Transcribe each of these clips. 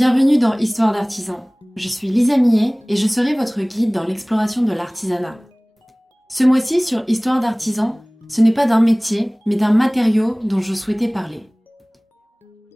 Bienvenue dans Histoire d'artisan. Je suis Lisa Millet et je serai votre guide dans l'exploration de l'artisanat. Ce mois-ci sur Histoire d'artisan, ce n'est pas d'un métier, mais d'un matériau dont je souhaitais parler.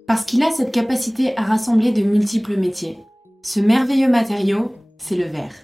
Parce qu'il a cette capacité à rassembler de multiples métiers. Ce merveilleux matériau, c'est le verre.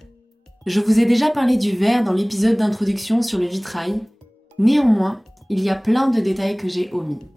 Je vous ai déjà parlé du verre dans l'épisode d'introduction sur le vitrail. Néanmoins, il y a plein de détails que j'ai omis.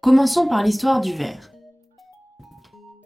Commençons par l'histoire du verre.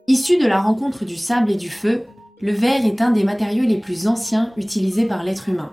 Issu de la rencontre du sable et du feu, le verre est un des matériaux les plus anciens utilisés par l'être humain.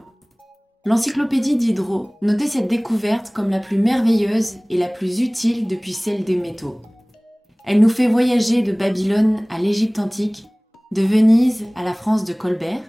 L'encyclopédie Diderot notait cette découverte comme la plus merveilleuse et la plus utile depuis celle des métaux. Elle nous fait voyager de Babylone à l'Égypte antique, de Venise à la France de Colbert,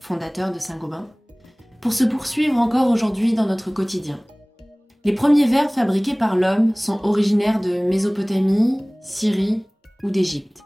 fondateur de Saint-Gobain, pour se poursuivre encore aujourd'hui dans notre quotidien. Les premiers verres fabriqués par l'homme sont originaires de Mésopotamie, Syrie ou d'Égypte.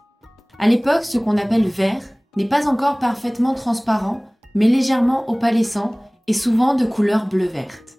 À l'époque, ce qu'on appelle verre n'est pas encore parfaitement transparent, mais légèrement opalescent et souvent de couleur bleu-verte.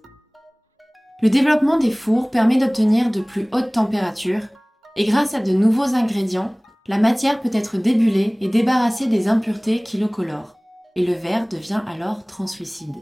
Le développement des fours permet d'obtenir de plus hautes températures et grâce à de nouveaux ingrédients, la matière peut être débulée et débarrassée des impuretés qui le colorent, et le verre devient alors translucide.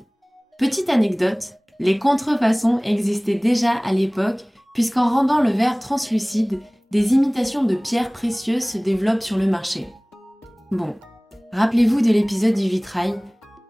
Petite anecdote, les contrefaçons existaient déjà à l'époque, puisqu'en rendant le verre translucide, des imitations de pierres précieuses se développent sur le marché. Bon, rappelez-vous de l'épisode du vitrail,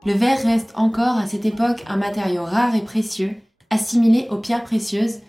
le verre reste encore à cette époque un matériau rare et précieux, assimilé aux pierres précieuses,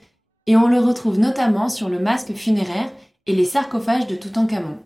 et on le retrouve notamment sur le masque funéraire et les sarcophages de Toutankhamon.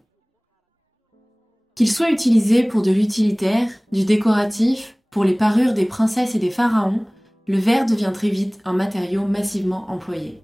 Qu'il soit utilisé pour de l'utilitaire, du décoratif, pour les parures des princesses et des pharaons, le verre devient très vite un matériau massivement employé.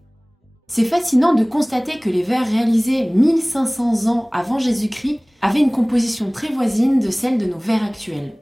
C'est fascinant de constater que les verres réalisés 1500 ans avant Jésus-Christ avaient une composition très voisine de celle de nos verres actuels.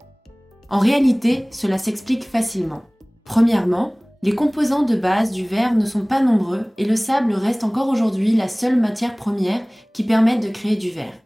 En réalité, cela s'explique facilement. Premièrement, les composants de base du verre ne sont pas nombreux et le sable reste encore aujourd'hui la seule matière première qui permette de créer du verre.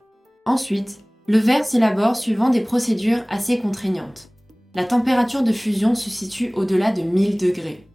Ensuite, le verre s'élabore suivant des procédures assez contraignantes. La température de fusion se situe au-delà de 1000 degrés.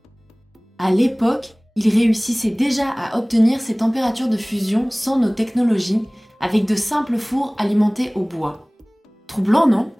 À l'époque, il réussissait déjà à obtenir ces températures de fusion sans nos technologies, avec de simples fours alimentés au bois. Troublant, non?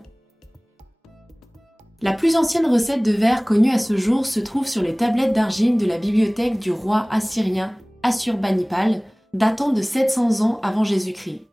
La plus ancienne recette de verre connue à ce jour se trouve sur les tablettes d'argile de la bibliothèque du roi assyrien Assurbanipal, datant de 700 ans avant Jésus-Christ.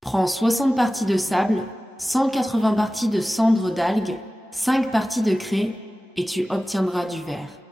Prends 60 parties de sable, 180 parties de cendres d'algues, 5 parties de craie et tu obtiendras du verre.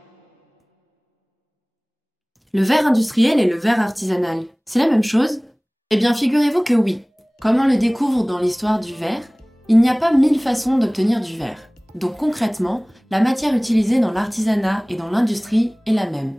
Le verre industriel et le verre artisanal, c'est la même chose? Eh bien, figurez-vous que oui. Comme on le découvre dans l'histoire du verre, il n'y a pas mille façons d'obtenir du verre. Donc concrètement, la matière utilisée dans l'artisanat et dans l'industrie est la même.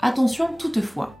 Attention toutefois,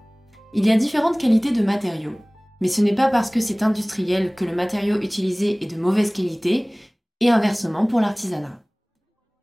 il y a différentes qualités de matériaux. Mais ce n'est pas parce que c'est industriel que le matériau utilisé est de mauvaise qualité, et inversement pour l'artisanat.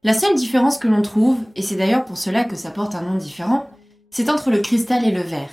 La seule différence que l'on trouve, et c'est d'ailleurs pour cela que ça porte un nom différent, c'est entre le cristal et le verre.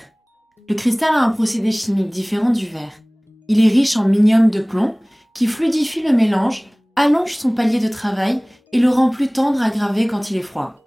Le cristal a un procédé chimique différent du verre. Il est riche en minium de plomb qui fluidifie le mélange, allonge son palier de travail et le rend plus tendre à graver quand il est froid.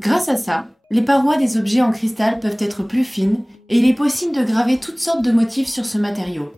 Grâce à ça, les parois des objets en cristal peuvent être plus fines et il est possible de graver toutes sortes de motifs sur ce matériau.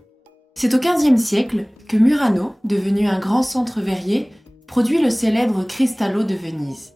C'est au XVe siècle que Murano, devenu un grand centre verrier, produit le célèbre Cristallo de Venise.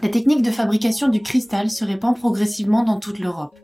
La technique de fabrication du cristal se répand progressivement dans toute l'Europe.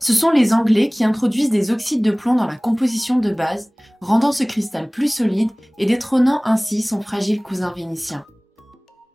Ce sont les Anglais qui introduisent des oxydes de plomb dans la composition de base, rendant ce cristal plus solide et détrônant ainsi son fragile cousin vénitien.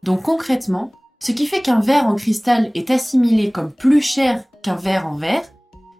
Donc concrètement, ce qui fait qu'un verre en cristal est assimilé comme plus cher qu'un verre en verre,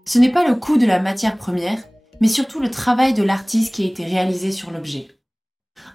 ce n'est pas le coût de la matière première, mais surtout le travail de l'artiste qui a été réalisé sur l'objet.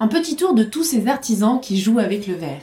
Un petit tour de tous ces artisans qui jouent avec le verre.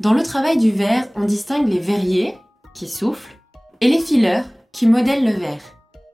Dans le travail du verre, on distingue les verriers, qui soufflent, et les fileurs, qui modèlent le verre.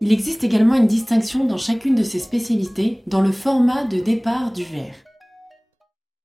Il existe également une distinction dans chacune de ces spécialités dans le format de départ du verre.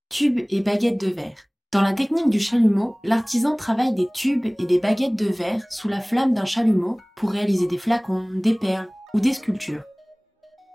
Tubes et baguettes de verre. Dans la technique du chalumeau, l'artisan travaille des tubes et des baguettes de verre sous la flamme d'un chalumeau pour réaliser des flacons, des perles ou des sculptures.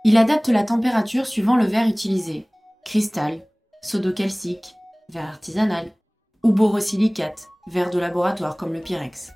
Il adapte la température suivant le verre utilisé. Cristal, sodo-calcique, verre artisanal, ou borosilicate, verre de laboratoire comme le Pyrex.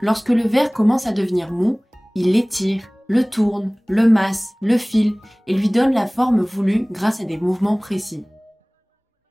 Lorsque le verre commence à devenir mou, il l'étire le tourne, le masse, le file et lui donne la forme voulue grâce à des mouvements précis.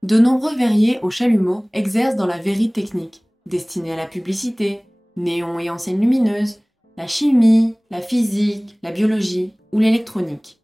De nombreux verriers au chalumeau exercent dans la verrie technique, destinée à la publicité, néon et enseignes lumineuses, la chimie, la physique, la biologie ou l'électronique.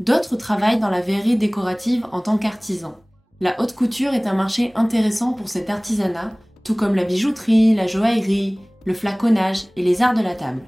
D'autres travaillent dans la verrerie décorative en tant qu'artisans. La haute couture est un marché intéressant pour cet artisanat, tout comme la bijouterie, la joaillerie, le flaconnage et les arts de la table.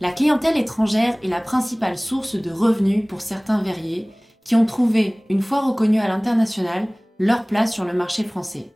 La clientèle étrangère est la principale source de revenus pour certains verriers qui ont trouvé, une fois reconnus à l'international, leur place sur le marché français.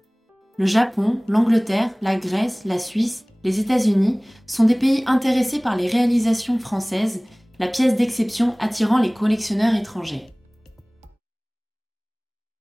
Le Japon, l'Angleterre, la Grèce, la Suisse, les États-Unis sont des pays intéressés par les réalisations françaises la pièce d'exception attirant les collectionneurs étrangers.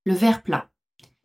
Le verre plat.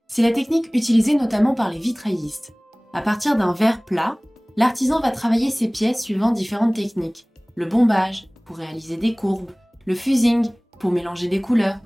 C'est la technique utilisée notamment par les vitraillistes. À partir d'un verre plat, l'artisan va travailler ses pièces suivant différentes techniques. Le bombage, pour réaliser des courbes, le fusing, pour mélanger des couleurs,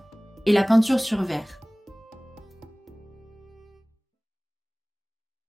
et la peinture sur verre.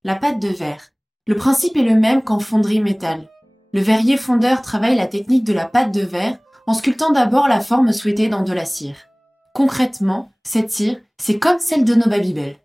La pâte de verre. Le principe est le même qu'en fonderie métal. Le verrier fondeur travaille la technique de la pâte de verre en sculptant d'abord la forme souhaitée dans de la cire. Concrètement, cette cire, c'est comme celle de nos Babybel.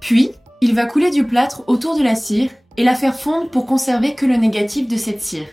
Puis, il va couler du plâtre autour de la cire et la faire fondre pour conserver que le négatif de cette cire.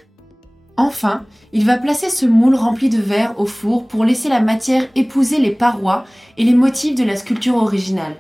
Enfin, il va placer ce moule rempli de verre au four pour laisser la matière épouser les parois et les motifs de la sculpture originale.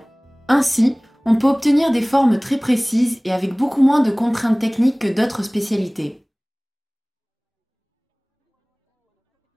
Ainsi, on peut obtenir des formes très précises et avec beaucoup moins de contraintes techniques que d'autres spécialités.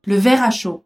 Le verre à chaud.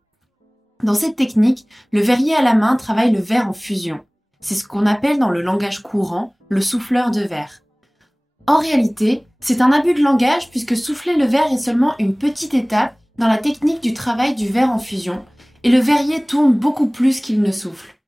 Dans cette technique, le verrier à la main travaille le verre en fusion. C'est ce qu'on appelle dans le langage courant le souffleur de verre. En réalité, c'est un abus de langage puisque souffler le verre est seulement une petite étape dans la technique du travail du verre en fusion, et le verrier tourne beaucoup plus qu'il ne souffle.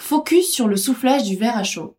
Focus sur le soufflage du verre à chaud.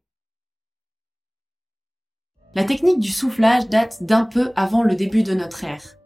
La technique du soufflage date d'un peu avant le début de notre ère.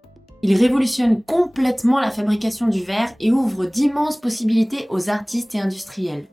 Il révolutionne complètement la fabrication du verre et ouvre d'immenses possibilités aux artistes et industriels.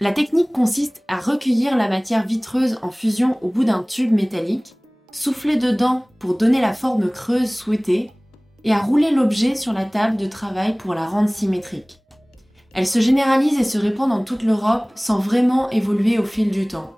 La technique consiste à recueillir la matière vitreuse en fusion au bout d'un tube métallique, souffler dedans pour donner la forme creuse souhaitée et à rouler l'objet sur la table de travail pour la rendre symétrique. Elle se généralise et se répand dans toute l'Europe sans vraiment évoluer au fil du temps.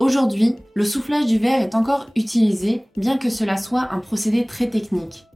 Aujourd'hui, le soufflage du verre est encore utilisé, bien que cela soit un procédé très technique.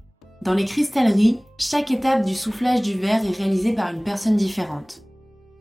Dans les cristalleries, chaque étape du soufflage du verre est réalisée par une personne différente.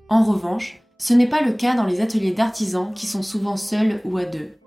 En revanche, ce n'est pas le cas dans les ateliers d'artisans qui sont souvent seuls ou à deux.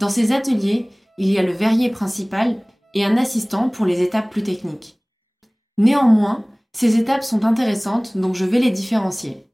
Dans ces ateliers, il y a le verrier principal et un assistant pour les étapes plus techniques. Néanmoins, ces étapes sont intéressantes donc je vais les différencier.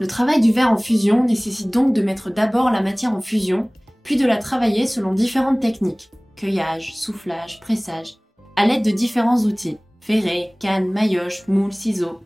Le travail du verre en fusion nécessite donc de mettre d'abord la matière en fusion, puis de la travailler selon différentes techniques, cueillage, soufflage, pressage, à l'aide de différents outils, ferré, canne, maillotche, moule, ciseaux.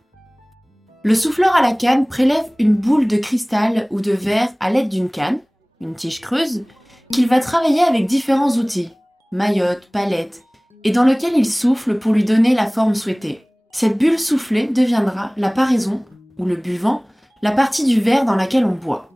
Le souffleur à la canne prélève une boule de cristal ou de verre à l'aide d'une canne, une tige creuse, qu'il va travailler avec différents outils, maillotte, palette, et dans lequel il souffle pour lui donner la forme souhaitée. Cette bulle soufflée deviendra la paraison, ou le buvant, la partie du verre dans laquelle on boit.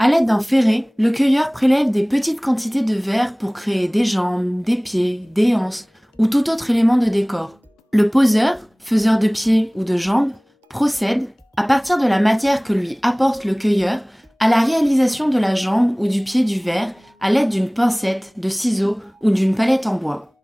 À l'aide d'un ferret, le cueilleur prélève des petites quantités de verre pour créer des jambes, des pieds, des hanches ou tout autre élément de décor. Le poseur, faiseur de pieds ou de jambes, procède, à partir de la matière que lui apporte le cueilleur, à la réalisation de la jambe ou du pied du verre à l'aide d'une pincette, de ciseaux ou d'une palette en bois.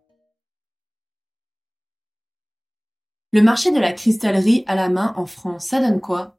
Le marché de la cristallerie à la main en France, ça donne quoi?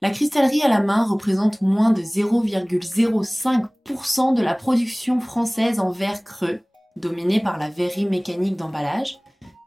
La cristallerie à la main représente moins de 0,05% de la production française en verre creux, dominée par la verrerie mécanique d'emballage,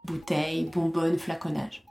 bouteilles, bonbonnes, flaconnage.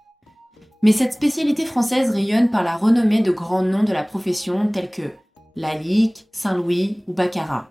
Mais cette spécialité française rayonne par la renommée de grands noms de la profession tels que Lalique, Saint-Louis ou Baccarat.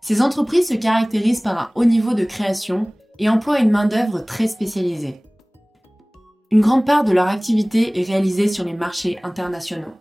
Ces entreprises se caractérisent par un haut niveau de création et emploient une main-d'œuvre très spécialisée. Une grande part de leur activité est réalisée sur les marchés internationaux.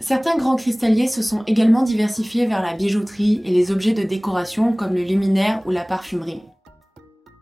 Certains grands cristalliers se sont également diversifiés vers la bijouterie et les objets de décoration comme le luminaire ou la parfumerie.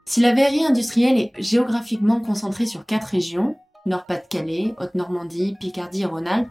Si la verrerie industrielle est géographiquement concentrée sur quatre régions, Nord-Pas-de-Calais, Haute-Normandie, Picardie et Rhône-Alpes,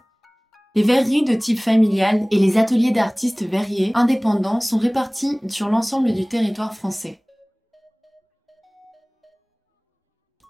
Les verreries de type familial et les ateliers d'artistes verriers indépendants sont répartis sur l'ensemble du territoire français.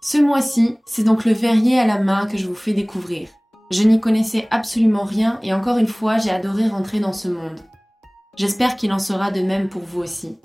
Ce mois-ci, c'est donc le verrier à la main que je vous fais découvrir. Je n'y connaissais absolument rien et encore une fois, j'ai adoré rentrer dans ce monde. J'espère qu'il en sera de même pour vous aussi.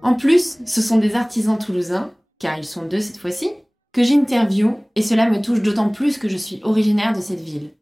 En plus, ce sont des artisans toulousains, car ils sont deux cette fois-ci, que j'interviewe et cela me touche d'autant plus que je suis originaire de cette ville.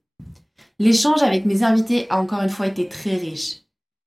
L'échange avec mes invités a encore une fois été très riche.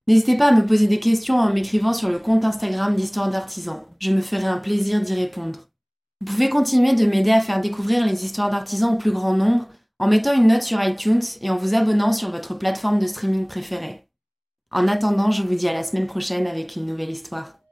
N'hésitez pas à me poser des questions en m'écrivant sur le compte Instagram d'Histoire d'artisans. Je me ferai un plaisir d'y répondre. Vous pouvez continuer de m'aider à faire découvrir les histoires d'artisans au plus grand nombre en mettant une note sur iTunes et en vous abonnant sur votre plateforme de streaming préférée. En attendant, je vous dis à la semaine prochaine avec une nouvelle histoire.